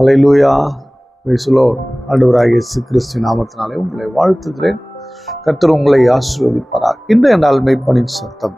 அலை லூயா வயசுலோ ஆண்டவராகிய கிறிஸ்து நாமத்தினாலே உங்களை வாழ்த்துகிறேன். கர்த்தர் உங்களை ஆசீர்வதிப்பாரார் இன்றைய நாள் மெய்ப்பனின் சத்தம்.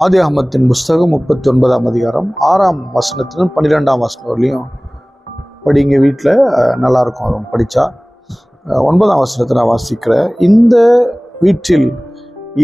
ஆதியாகமத்தின் புஸ்தகம் முப்பத்தி ஒன்பதாம் அதிகாரம் ஆறாம் வசனத்திலும் பன்னிரெண்டாம் வசனம் வரலையும் படிங்க வீட்டில் நல்லா இருக்கும் அவங்க படித்தா. ஒன்பதாம் வசனத்தை நான் வாசிக்கிறேன். இந்த வீட்டில்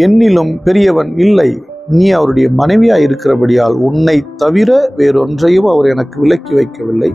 என்னிலும் பெரியவன் இல்லை. நீ அவருடைய மனைவியாக இருக்கிறபடியால் உன்னை தவிர வேறொன்றையும் அவர் எனக்கு விலக்கி வைக்கவில்லை.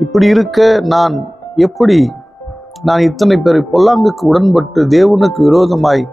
இப்படி இருக்க நான் எப்படி? நான் இத்தனை பேரை பொல்லாங்குக்கு உடன்பட்டு தேவனுக்கு விரோதமாய்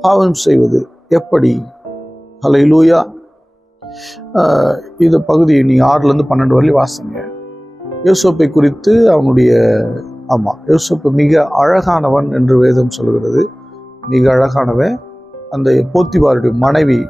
பாவம் செய்வது எப்படி? ஹலை லூயா இந்த பகுதியை நீ ஆறுலேருந்து பன்னெண்டு வரலையும் வாசிங்க. யோசோப்பை குறித்து அவனுடைய ஆமாம் யோசோப்பு மிக அழகானவன் என்று வேதம் சொல்கிறது. மிக அழகானவன். அந்த போத்திபாருடைய மனைவி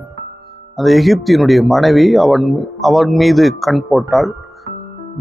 அந்த எகிப்தியினுடைய மனைவி அவன் அவன் மீது கண் போட்டாள்.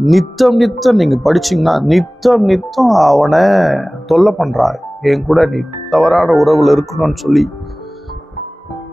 நித்தம் நித்தம் நீங்கள் படிச்சிங்கன்னா நித்தம் நித்தம் அவனை தொல்லை பண்ணுறாள் என் கூட நீ தவறான உறவில் இருக்கணும்னு சொல்லி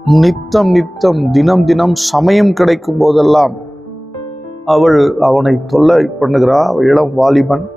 நித்தம் நித்தம் தினம் தினம் சமயம் கிடைக்கும் போதெல்லாம் அவள் அவனை தொல்லை பண்ணுகிறா. இளம் வாலிபன்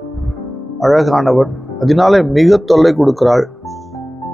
அழகானவன். அதனால மிக தொல்லை கொடுக்கிறாள்.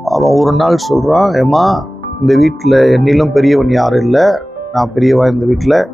அவன் ஒரு நாள் சொல்கிறான் ஏமா இந்த வீட்டில் என்னிலும் பெரியவன் யாரும் இல்லை. நான் பெரியவன் இந்த வீட்டில்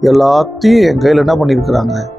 எல்லாத்தையும் என் கையில் என்ன பண்ணியிருக்கிறாங்க?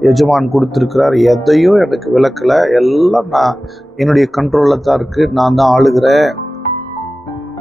எஜமான் கொடுத்துருக்கிறார். எதையும் எனக்கு விளக்கலை. எல்லாம் நான் என்னுடைய கண்ட்ரோலில் தான் இருக்குது நான் தான் ஆளுகிறேன்.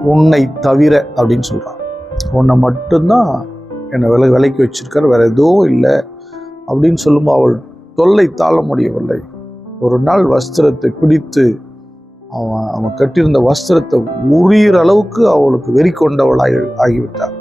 உன்னை தவிர அப்படின்னு சொல்கிறான் உன்னை மட்டும்தான் என்னை விலை விலைக்கு வச்சிருக்கார். வேறு எதுவும் இல்லை. அப்படின்னு சொல்லும்போது அவள் தொல்லை தாழ முடியவில்லை. ஒரு நாள் வஸ்திரத்தை பிடித்து அவன் அவன் கட்டியிருந்த வஸ்திரத்தை உரியிற அளவுக்கு அவளுக்கு வெறி கொண்டவள் ஆகி ஆகிவிட்டாள்.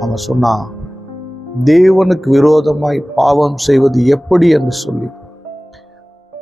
அவன் சொன்னான் தேவனுக்கு விரோதமாய் பாவம் செய்வது எப்படி என்று சொல்லி.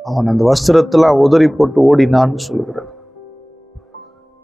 அவன் அந்த வஸ்திரத்தெல்லாம் உதறி போட்டு ஓடினான்னு சொல்லுகிறார்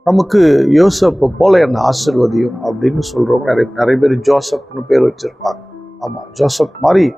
நமக்கு யோசப்பை போல என்ன ஆசிர்வதியும் அப்படின்னு சொல்கிறவங்க நிறைய நிறைய பேர் ஜோசப்னு பேர் வச்சுருப்பாங்க. ஆமாம் ஜோசப் மாதிரி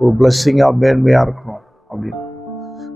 ஒரு பிளஸ்ஸிங்காக மேன்மையாக இருக்கணும் அப்படின்னு.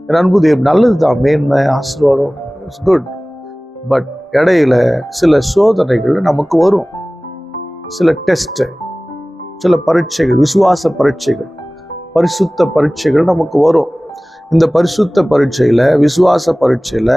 என் அன்பு தேவ் நல்லது தான் மேன்மை ஆசீர்வாதம் இட்ஸ் குட் பட் இடையில சில சோதனைகள் நமக்கு வரும். சில டெஸ்ட்டு சில பரீட்சைகள் விசுவாச பரீட்சைகள் பரிசுத்த பரீட்சைகள் நமக்கு வரும். இந்த பரிசுத்த பரீட்சையில் விசுவாச பரீட்சையில்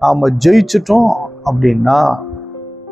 நாம் ஜெயிச்சிட்டோம் அப்படின்னா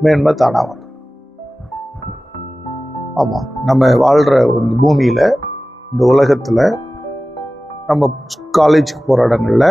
மேன்மை தானாக வந்து ஆமாம் நம்ம வாழ்கிற இந்த பூமியில் இந்த உலகத்தில் நம்ம காலேஜுக்கு போகிற இடங்களில்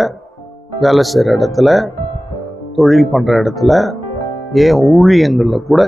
வேலை செய்கிற இடத்துல தொழில் பண்ணுற இடத்துல ஏன் ஊழியங்களில் கூட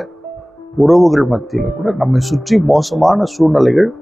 உறவுகள் மத்தியில் கூட நம்மை சுற்றி மோசமான சூழ்நிலைகள்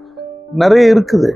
நிறைய இருக்குது.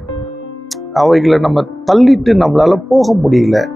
அவைகளை நம்ம தள்ளிட்டு நம்மளால் போக முடியல.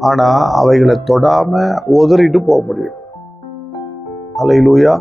ஆனால் அவைகளை தொடாமல் உதறிட்டு போக முடியும். அலையிலூயா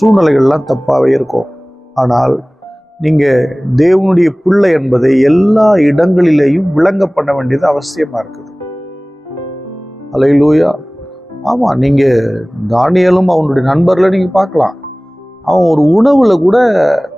சூழ்நிலைகள்லாம் தப்பாகவே இருக்கும். ஆனால் நீங்கள் தேவனுடைய பிள்ளை என்பதை எல்லா இடங்களிலேயும் விளங்க பண்ண வேண்டியது அவசியமாக இருக்குது. அலையிலூயா ஆமாம் நீங்கள் தானியலும் அவனுடைய நண்பர்களை நீங்கள் பார்க்கலாம். அவன் ஒரு உணவில் கூட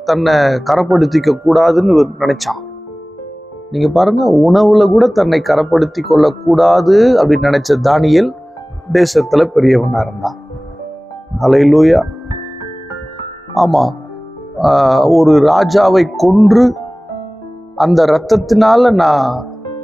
தன்னை கரப்படுத்திக்க கூடாதுன்னு நினைச்சான். நீங்க பாருங்க உணவுல கூட தன்னை கரப்படுத்தி கொள்ளக்கூடாது அப்படின்னு நினைச்ச தானியல் தேசத்துல பெரியவனா இருந்தான். அலையிலூயா ஆமா ஒரு ராஜாவை கொன்று அந்த ரத்தத்தினால நான்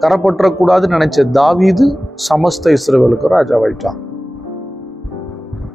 கரப்பற்றக்கூடாதுன்னு நினைச்ச தாவீது சமஸ்த இஸ்ரேவேலுக்கு ராஜாவாயிட்டான்.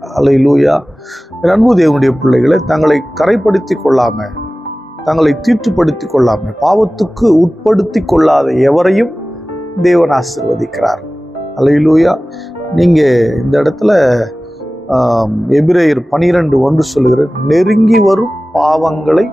அலையிலூயா அன்பு தேவனுடைய பிள்ளைகளை தங்களை கரைப்படுத்தி கொள்ளாம தங்களை தீட்டுப்படுத்தி கொள்ளாம பாவத்துக்கு உட்படுத்தி கொள்ளாத எவரையும் தேவன் ஆசிர்வதிக்கிறார். அலையிலூயா நீங்க இந்த இடத்துல எபிரேயர் பனிரெண்டு ஒன்று சொல்லுகிற நெருங்கி வரும் பாவங்களை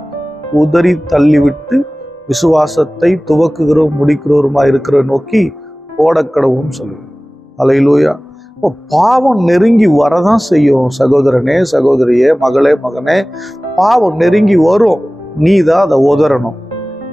உதறி தள்ளிவிட்டு விசுவாசத்தை துவக்குகிறோம் முடிக்கிறோருமா இருக்கிற நோக்கி ஓடக்கடவும் சொல்லுவோம் அலையிலூயா இப்போ பாவம் நெருங்கி வரதான் செய்யும் சகோதரனே சகோதரியே மகளே மகனே. பாவம் நெருங்கி வரும். நீ தான் அதை உதறணும்.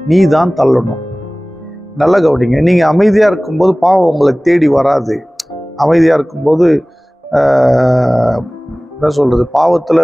நீ தான் தள்ளணும். நல்ல கவனிங்க. நீங்கள் அமைதியாக இருக்கும்போது பாவம் உங்களை தேடி வராது. அமைதியாக இருக்கும்போது என்ன சொல்கிறது பாவத்தில்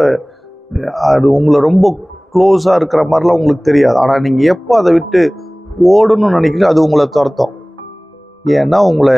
அது உங்களை ரொம்ப க்ளோஸாக இருக்கிற மாதிரிலாம் உங்களுக்கு தெரியாது. ஆனால் நீங்கள் எப்போ அதை விட்டு ஓடணும்னு நினைக்கிறீங்க அது உங்களை துரத்தும். ஏன்னா உங்களை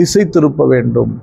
திசை திருப்ப வேண்டும்.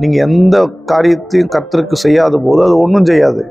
நீங்கள் எந்த காரியத்தையும் கர்த்தருக்கு செய்யாத போது அது ஒன்றும் செய்யாது.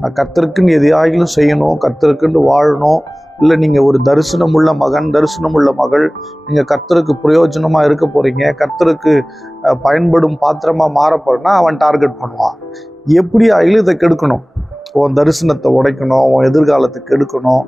நான் கர்த்தருக்குன்னு எதையாகிலும் செய்யணும் கர்த்தருக்குன்னு வாழணும். இல்லை நீங்கள் ஒரு தரிசனம் உள்ள மகன் தரிசனம் உள்ள மகள் நீங்கள் கர்த்தருக்கு பிரயோஜனமாக இருக்க போகிறீங்க கர்த்தருக்கு பயன்படும் பாத்திரமாக மாற போகிறேன்னா அவன் டார்கெட் பண்ணுவான். எப்படி ஆகிலும் இதை கெடுக்கணும். உன் தரிசனத்தை உடைக்கணும் உன் எதிர்காலத்தை கெடுக்கணும்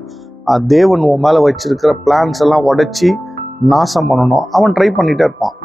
தேவன் உன் மேலே வச்சிருக்கிற பிளான்ஸ் எல்லாம் உடைச்சி நாசம் பண்ணணும். அவன் ட்ரை பண்ணிகிட்டே இருப்பான்.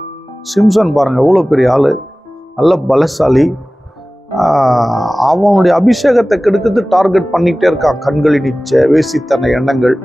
சிம்சன் பாருங்கள் எவ்வளோ பெரிய ஆள். நல்ல பலசாலி. அவனுடைய அபிஷேகத்தை கெடுக்கிறது டார்கெட் பண்ணிகிட்டே இருக்கான். கண்களின் இச்சை வேசித்தன எண்ணங்கள்.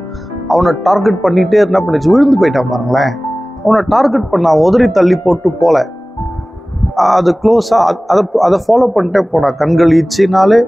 அவனை டார்கெட் பண்ணிகிட்டே என்ன பண்ணிச்சு? விழுந்து போயிட்டான் பாருங்களேன். அவனை டார்கெட் பண்ண உதறி தள்ளி போட்டு போல. அது க்ளோஸாக அதை அதை ஃபாலோ பண்ணிட்டே போனான் கண்கள் இச்சினாலே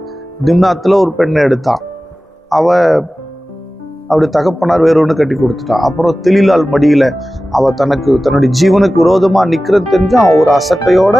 திம்னாத்தில் ஒரு பெண்ணை எடுத்தான். அவ அப்படி தகப்பனார் வேற ஒன்று கட்டி கொடுத்துட்டான். அப்புறம் தெளிலால் மடியில் அவள் தனக்கு தன்னுடைய ஜீவனுக்கு விரோதமாக நிற்கிறது தெரிஞ்சு அவன் ஒரு அசட்டையோட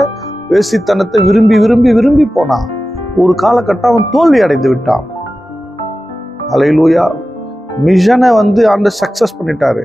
வேசித்தனத்தை விரும்பி விரும்பி விரும்பி போனான். ஒரு காலகட்டம் அவன் தோல்வி அடைந்து விட்டான். அலையிலூயா மிஷனை வந்து அந்த சக்சஸ் பண்ணிட்டாரு.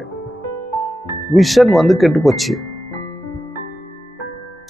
விஷன் வந்து கெட்டு போச்சு.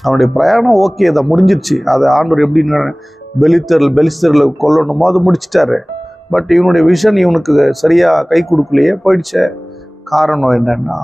அவனுடைய பிரயாணம் ஓகே அதை முடிஞ்சிருச்சு. அதை ஆண்டவர் எப்படி பெலித்தரில் பெலிஸ்தரில் கொல்லணுமோ அதை முடிச்சிட்டாரு. பட் இவனுடைய விஷன் இவனுக்கு சரியா கை கொடுக்கலையே போயிடுச்சே. காரணம் என்னன்னா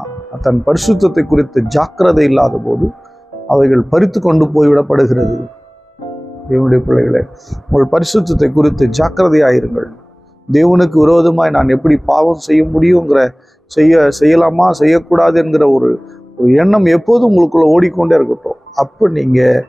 தன் பரிசுத்தத்தை குறித்து ஜாக்கிரதை இல்லாத போது அவைகள் பறித்து கொண்டு போய்விடப்படுகிறது. தேவனுடைய பிள்ளைகளே உங்கள் பரிசுத்தத்தை குறித்து ஜாக்கிரதையாயிருங்கள். தேவனுக்கு விரோதமாய் நான் எப்படி பாவம் செய்ய முடியுங்கிற செய்ய செய்யலாமா செய்யக்கூடாது என்கிற ஒரு ஒரு எண்ணம் எப்போதும் உங்களுக்குள்ள ஓடிக்கொண்டே இருக்கட்டும். அப்போ நீங்கள்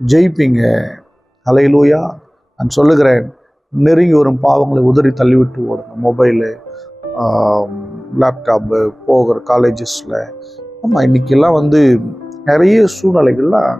ஜெயிப்பீங்க. அலையிலூயா நான் சொல்லுகிறேன் நெருங்கி வரும் பாவங்களை உதறி தள்ளிவிட்டு ஓடுங்க. மொபைலு லேப்டாப்பு போகிற காலேஜஸில் ஆமாம் இன்னைக்கெல்லாம் வந்து நிறைய சூழ்நிலைகள்லாம்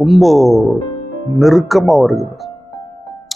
ரொம்ப நெருக்கமாக வருகிறது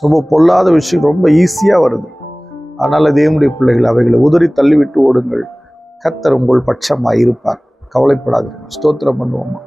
ரொம்ப பொல்லாத விஷயம் ரொம்ப ஈஸியாக வருது. அதனால் தேவனுடைய பிள்ளைகள் அவைகளை உதறி தள்ளிவிட்டு ஓடுங்கள். கத்தர் உங்கள் பட்சமாக இருப்பார். கவலைப்படாதீங்க. ஸ்தோத்திரம் பண்ணுவோமா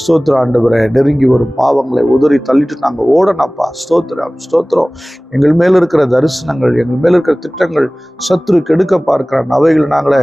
ஸ்தோத்திரம் ஆண்டவரை நெருங்கி வரும் பாவங்களை உதறி தள்ளிட்டு நாங்கள் ஓடணப்பா ஸ்தோத்திரம் ஸ்தோத்திரம். எங்கள் மேல் இருக்கிற தரிசனங்கள் எங்கள் மேல் இருக்கிற திட்டங்கள் சத்துரு கெடுக்க பார்க்கிறான். அவைகளை நாங்களை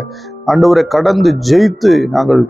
ஆண்டவரை கடந்து ஜெயித்து நாங்கள்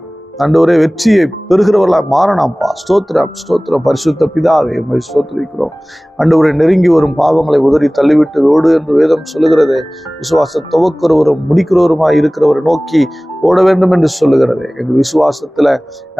ஆண்டவரே வெற்றியை பெறுகிறவர்களாக மாறணாம்ப்பா ஸ்தோத்திரம் ஸ்தோத்திரம். பரிசுத்த பிதாவே உண்மை ஸ்தோத்திரிக்கிறோம். ஆண்டவரை நெருங்கி வரும் பாவங்களை உதறி தள்ளிவிட்டு ஓடு என்று வேதம் சொல்லுகிறது. விசுவாச துவக்கிறவரும் முடிக்கிறவருமாய் இருக்கிறவரை நோக்கி ஓட வேண்டும் என்று சொல்லுகிறது. எங்கள் விசுவாசத்தில்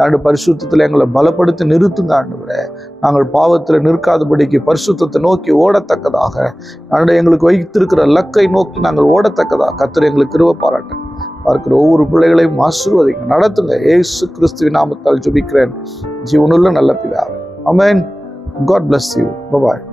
ஆண்டு பரிசுத்தத்தில் எங்களை பலப்படுத்தி நிறுத்துங்க ஆண்டவரே. நாங்கள் பாவத்தில் நிற்காதபடிக்கு பரிசுத்தத்தை நோக்கி ஓடத்தக்கதாக ஆண்டு எங்களுக்கு வைத்திருக்கிற லக்கை நோக்கி நாங்கள் ஓடத்தக்கதாக கத்திர எங்களுக்கு கிருவ பாராட்டு பார்க்கிற ஒவ்வொரு பிள்ளைகளையும் ஆசீர்வதிங்க நடத்துங்க. ஏசு கிறிஸ்துவின் நாமத்தால் ஜுபிக்கிறேன். ஜீவனுள்ள நல்ல பிதாவே. Amen God bless you bye